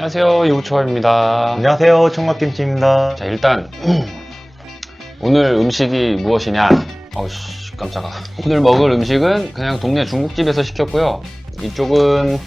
안녕하세요 이우초입니다. 안녕하세요 청각김치입니다. 자 일단 오늘 음식이 무엇이냐? 어우씨 깜짝아. 오늘 먹을 음식은 그냥 동네 중국집에서 시켰고요. 이쪽은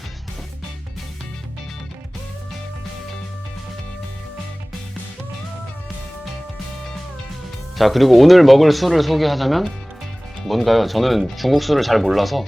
자 그리고 오늘 먹을 술을 소개하자면 뭔가요? 저는 중국 술을 잘 몰라서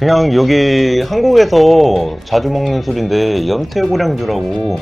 그냥 여기 한국에서 자주 먹는 술인데 연태고량주라고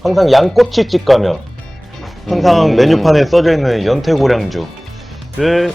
항상 양꼬치집 가면 항상 음. 메뉴판에 써져 있는 연태고량주를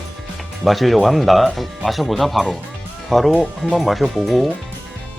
마시려고 합니다. 마셔보자 바로. 바로 한번 마셔보고.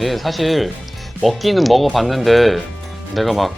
예, 사실 먹기는 먹어봤는데 내가 막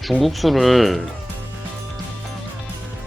중국 술을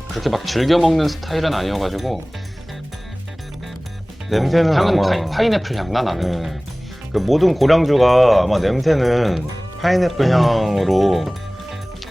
그렇게 막 즐겨 먹는 스타일은 아니어가지고 냄새는 향은 아마 파이, 파인애플 향 나 나는. 네. 그 모든 고량주가 아마 냄새는 파인애플 향으로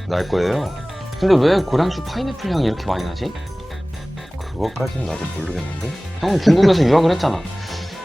날 거예요 근데 왜 고량주 파인애플 향이 이렇게 많이 나지? 그것까진 나도 모르겠는데 형은 중국에서 유학을 했잖아.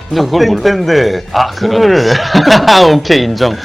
근데 그걸 학생 몰라? 때인데 아, 술을 오케이 인정.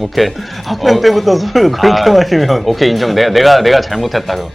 오케이. 학생 어, 때부터 술을 그렇게 아, 마시면 오케이 인정. 내가 내가 내가 잘못했다 그.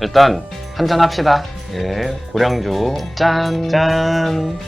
일단 한잔 합시다. 예, 고량주 짠. 짠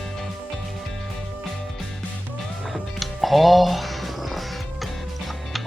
어.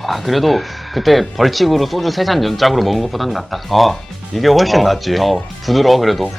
아 그래도 그때 벌칙으로 소주 세 잔 연짝으로 먹은 것보단 낫다. 아, 이게 훨씬 어, 낫지. 어, 부드러워 그래도.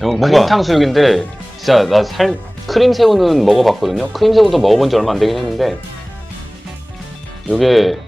뭔가- 크림 탕수육인데 진짜 나 살 크림 새우는 먹어봤거든요. 크림 새우도 먹어본 지 얼마 안 되긴 했는데 이게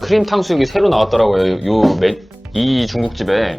크림 탕수육이 새로 나왔더라고요. 요, 매- 이 중국집에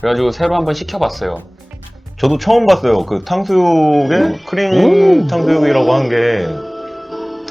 그래가지고 새로 한번 시켜봤어요. 저도 처음 봤어요. 그 탕수육에 음. 크림 음. 탕수육이라고 한 게.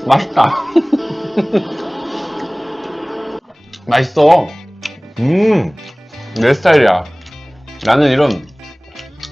맛있다. 맛있어. 음, 내 스타일이야. 나는 이런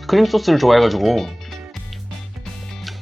크림 소스를 좋아해가지고.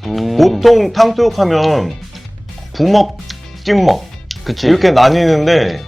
음, 보통 탕수육 하면 부먹, 찐먹. 그치. 이렇게 나뉘는데,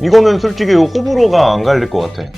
이거는 솔직히 호불호가 안 갈릴 것 같아.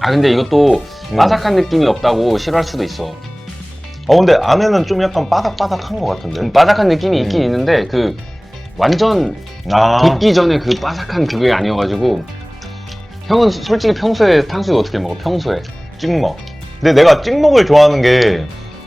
아 근데 이것도 음. 바삭한 느낌이 없다고 싫어할 수도 있어. 어, 근데 안에는 좀 약간 바삭바삭한 것 같은데. 좀 바삭한 느낌이 있긴 음. 있는데 그 완전 아, 굽기 전에 그 바삭한 그게 아니어가지고 형은 솔직히 평소에 탕수육 어떻게 먹어? 평소에. 찍먹. 근데 내가 찍먹을 좋아하는 게,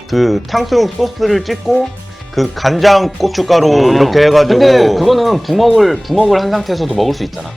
그 탕수육 소스를 찍고, 그 간장 고춧가루 음. 이렇게 해가지고. 근데 그거는 부먹을 부먹을 한 상태에서도 먹을 수 있잖아.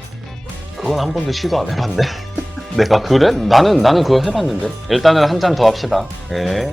그건 한 번도 시도 안 해봤네. 내가. 아 그래? 나는 나는 그거 해봤는데. 일단은 한 잔 더 합시다. 예.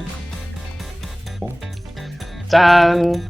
짠.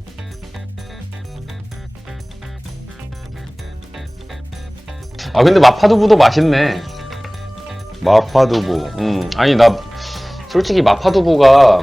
아 근데 마파두부도 맛있네. 마파두부. 음 아니 나 솔직히 마파두부가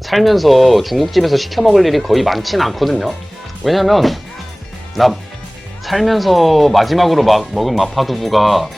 살면서 중국집에서 시켜 먹을 일이 거의 많지는 않거든요. 왜냐면 나 살면서 마지막으로 막 먹은 마파두부가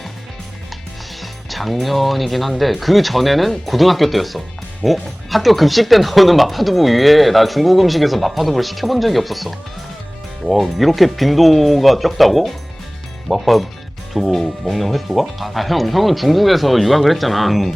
작년이긴 한데 그 전에는 고등학교 때였어. 어? 학교 급식 때 나오는 마파두부 위에 나 중국 음식에서 마파두부를 시켜본 적이 없었어. 와, 이렇게 빈도가 적다고? 마파두부 먹는 횟수가? 아, 형, 형은 중국에서 유학을 했잖아. 음.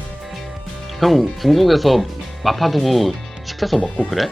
형, 중국에서 마파두부 시켜서 먹고 그래?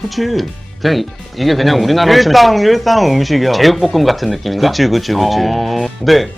그치. 그냥, 이- 이게 그냥 음, 우리나라로 치면 일상, 일상 음식이야. 제육볶음 같은 느낌인가? 그치, 그치, 그치. 어, 근데,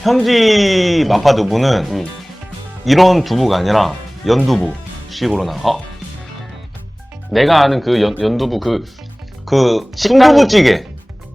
현지 마파 두부는 음. 이런 두부가 아니라 연두부 식으로 나와. 어? 내가 아는 그 연, 연두부 그 그, 식당- 순두부찌개.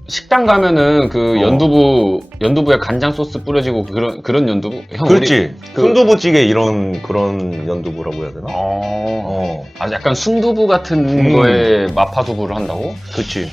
식당 가면은 그 어. 연두부 연두부에 간장 소스 뿌려지고 그런 그런 연두부. 형 그렇지. 우리 그- 순두부찌개 이런, 그런 연두부라고 해야 되나? 어. 어, 아 약간 순두부 같은 음. 거에 마파두부를 한다고? 그치.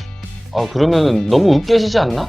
아 그러면 너무 으깨지지 않나?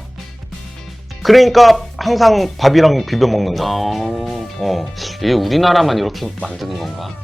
그러니까 항상 밥이랑 비벼 먹는 거. 아 어. 이게 우리나라만 이렇게 만드는 건가?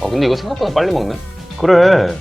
어 근데 이거 생각보다 빨리 먹네. 그래.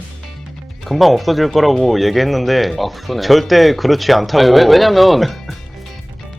금방 없어질 거라고 얘기했는데, 아 그러네. 절대 그렇지 않다고. 아니, 왜, 왜냐면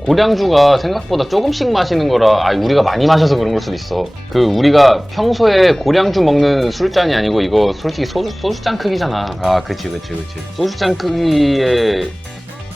고량주가 생각보다 조금씩 마시는 거라 아 우리가 많이 마셔서 그런 걸 수도 있어. 그 우리가 평소에 고량주 먹는 술잔이 아니고 이거 솔직히 소주 소주잔 크기잖아. 아, 그치, 그치, 그치. 소주잔 크기의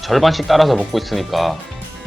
절반씩 따라서 먹고 있으니까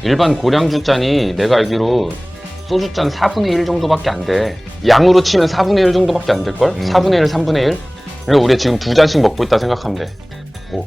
일반 고량주 잔이 내가 알기로 소주잔 4분의 1 정도밖에 안 돼. 양으로 치면 4분의 1 정도밖에 안 될걸? 음. 4분의 1, 3분의 1? 그리고 우리 지금 두 잔씩 먹고 있다 생각하면 돼.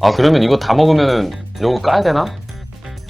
아, 그러면 이거 다 먹으면 요거 까야 되나?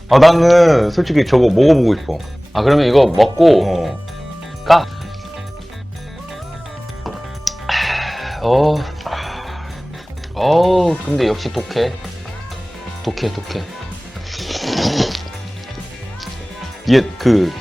아 나는 솔직히 저거 먹어보고 싶어. 아, 그러면 이거 먹고 어. 까? 어. 어, 근데 역시 독해. 독해, 독해. 이게 그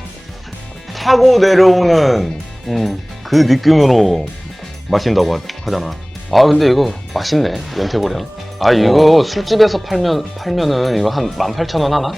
타고 내려오는 음. 그 느낌으로 마신다고 하- 하잖아. 아 근데 이거 맛있네 연태고량 아 이거 술집에서 팔면 팔면은 이거 한 18,000원 하나?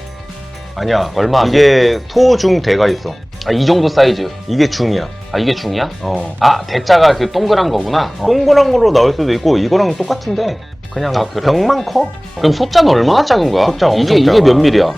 아니야. 얼마? 이게 토 중 대가 있어. 아 이 정도 사이즈 이게 중이야. 아 이게 중이야? 어. 아 대자가 그 동그란 거구나 어. 동그란 거로 나올 수도 있고 이거랑 똑같은데 그냥 아, 그래? 병만 커. 그럼 소자는 얼마나 작은 거야? 소자 엄청 이게 이게 작아. 몇 밀이야?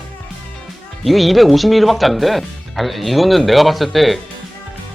이거 250ml밖에 안 돼 아, 이거는 내가 봤을 때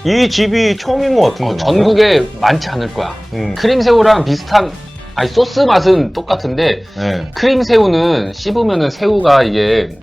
이 집이 처음인 것 같은데. 어, 나는? 전국에 많지 않을 거야 음. 크림 새우랑 비슷한 아니 소스 맛은 똑같은데 네. 크림 새우는 씹으면은 새우가 이게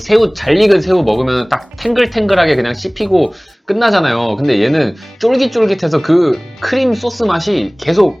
새우 잘 익은 새우 먹으면 딱 탱글탱글하게 그냥 씹히고 끝나잖아요. 근데 얘는 쫄깃쫄깃해서 그 크림 소스 맛이 계속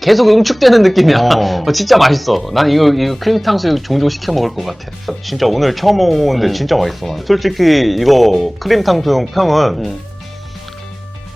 계속 응축되는 느낌이야. 어. 어, 진짜 맛있어. 난 이거 이거 크림 탕수육 종종 시켜 먹을 것 같아. 진짜 오늘 처음 먹어보는데 음. 진짜 맛있어. 난. 솔직히 이거 크림 탕수육 평은 음,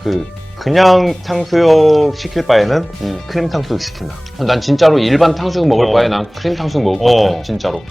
그 그냥 탕수육 시킬 바에는 음. 크림 탕수육 시킨다. 난 진짜로 일반 탕수육 먹을 어. 바에 난 크림 탕수육 먹을 것 어. 같아. 진짜로.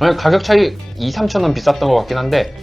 아니, 가격 차이 2, 3천 원 비쌌던 것 같긴 한데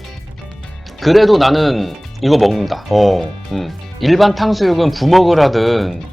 그래도 나는 이거 먹는다. 어. 음. 일반 탕수육은 부먹을 하든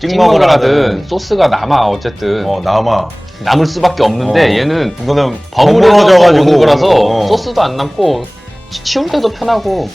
찍먹을 하든 소스가 남아 어쨌든 어 남아. 남을 수밖에 없는데 어. 얘는 이거는 버무려져 버무려져가지고 오는 거라서 어. 소스도 안 남고 치- 치울 때도 편하고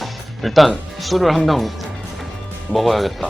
일단 술을 한 병 먹어야겠다.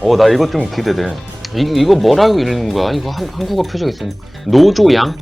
어, 나 이거 좀 기대돼. 이, 이거 뭐라고 읽는 거야? 이거 한, 한국어 표적 있으면 노조양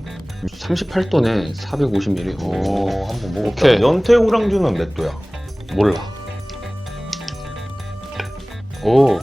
38도네 450ml. 오, 어, 한번 먹어볼까? 오케이. 연태우랑주는 몇 도야? 몰라. 오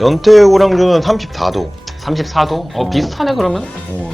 연태우랑주는 34도. 34도? 어, 어. 비슷하네 그러면? 어.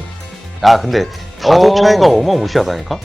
야, 근데 4도 어. 차이가 어마무시하다니까?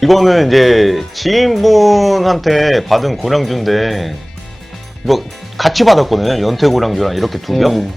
이거는 이제 지인분한테 받은 고량주인데, 이거 같이 받았거든요. 연태 고량주랑 이렇게 두 병. 음.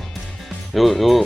요, 요,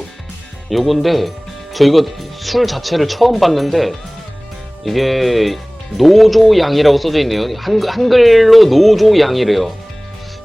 요건데, 저 이거 술 자체를 처음 봤는데, 이게 노조양이라고 써져 있네요. 한, 한글로 노조양이래요.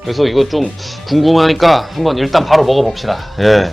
그래서 이거 좀 궁금하니까 한번 일단 바로 먹어봅시다. 예.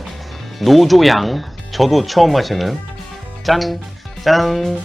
노조양. 저도 처음 마시는. 짠. 짠.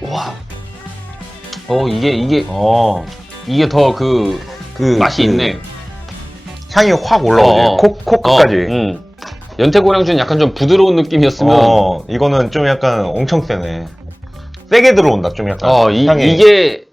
와. 어, 이게, 이게, 어. 이게 더 그, 그. 맛이 그 있네. 향이 확 올라오네. 어, 어. 코, 코끝까지. 어, 음. 연태고량주는 약간 좀 부드러운 느낌이었으면, 어, 이거는 좀 약간 엄청 세네. 세게 들어온다, 좀 약간. 어, 이, 향이. 게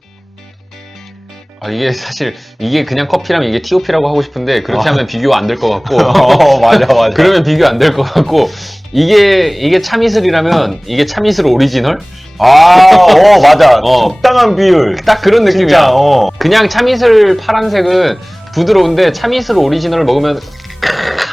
아, 이게 사실, 이게 그냥 커피라면 이게 TOP라고 하고 싶은데, 그렇게 어. 하면 비교 안 될 것 같고, 어, 맞아, 맞아. 그러면 비교 안 될 것 같고, 이게, 이게 참이슬이라면, 이게 참이슬 오리지널? 아, 어, 맞아. 어. 적당한 비율. 딱 그런 느낌이야. 진짜, 어. 그냥 참이슬 파란색은 부드러운데, 참이슬 오리지널을 먹으면, 크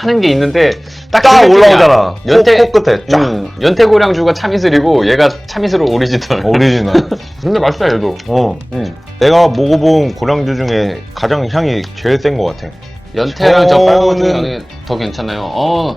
하는 게 있는데, 딱, 그 딱. 올라오잖아. 연태, 코, 코끝에 쫙. 음, 연태고량주가 참이슬이고, 얘가 참이슬 오리지널. 오리지널. 근데 맛있다, 얘도. 어. 음. 내가 먹어본 고량주 중에 가장 향이 제일 센 것 같아. 연태랑 저 빨간 것 중에 저는- 게더 괜찮아요. 어,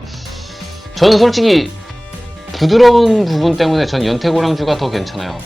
저는 솔직히 부드러운 부분 때문에 전 연태고량주가 더 괜찮아요.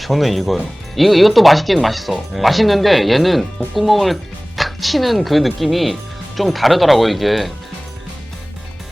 저는 이거요. 이거, 이것도 맛있긴 맛있어. 네. 맛있는데 얘는 목구멍을 탁 치는 그 느낌이 좀 다르더라고요, 이게.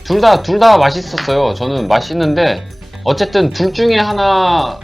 둘 다, 둘 다 맛있었어요. 저는 맛있는데, 어쨌든 둘 중에 하나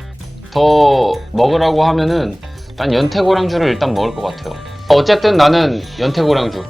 더 먹으라고 하면은, 난 연태고량주를 일단 먹을 것 같아요. 어쨌든 나는 연태고량주.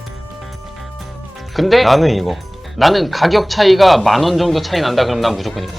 근데 나는 이거. 나는 가격 차이가 만 원 정도 차이 난다 그러면 난 무조건 이거.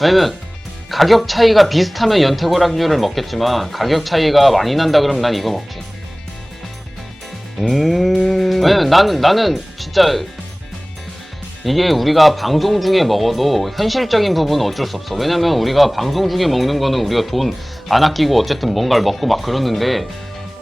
왜냐면 가격 차이가 비슷하면 연태고량주를 먹겠지만 가격 차이가 많이 난다 그러면 난 이거 먹지. 음. 왜냐면 나는 나는 진짜 이게 우리가 방송 중에 먹어도 현실적인 부분은 어쩔 수 없어. 왜냐면 우리가 방송 중에 먹는 거는 우리가 돈 안 아끼고 어쨌든 뭔가를 먹고 막 그러는데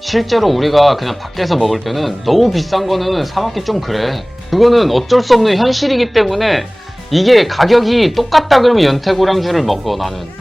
실제로 우리가 그냥 밖에서 먹을 때는 너무 비싼 거는 사 먹기 좀 그래. 그거는 어쩔 수 없는 현실이기 때문에 이게 가격이 똑같다 그러면 연태고량주를 먹어 나는.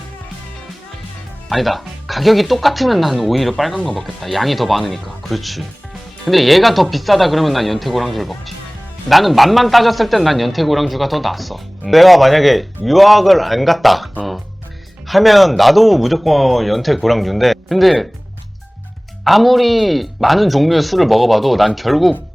아니다. 가격이 똑같으면 난 오히려 빨간 거 먹겠다. 양이 더 많으니까. 그렇지. 근데 얘가 더 비싸다 그러면 난 연태 고랑주를 먹지. 나는 맛만 따졌을 땐 난 연태 고랑주가 더 낫어. 내가 만약에 유학을 안 갔다 어. 하면 나도 무조건 연태 고량주인데 근데 아무리 많은 종류의 술을 먹어봐도 난 결국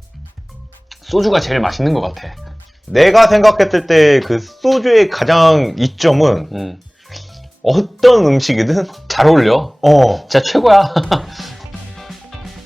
소주가 제일 맛있는 것 같아. 내가 생각했을 때 그 소주의 가장 이점은 음. 어떤 음식이든 잘 어울려. 어 진짜 최고야.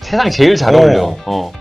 세상 제일 잘 어. 어울려. 어.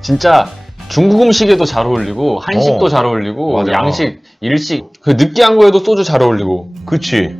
진짜 중국 음식에도 잘 어울리고 한식도 어. 잘 어울리고 맞아. 양식, 일식 그 느끼한 거에도 소주 잘 어울리고. 그치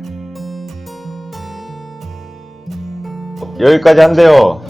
여기까지 한대요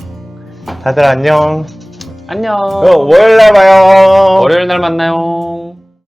다들 안녕 안녕. 어, 월요일 날 봐요 월요일 날 만나요.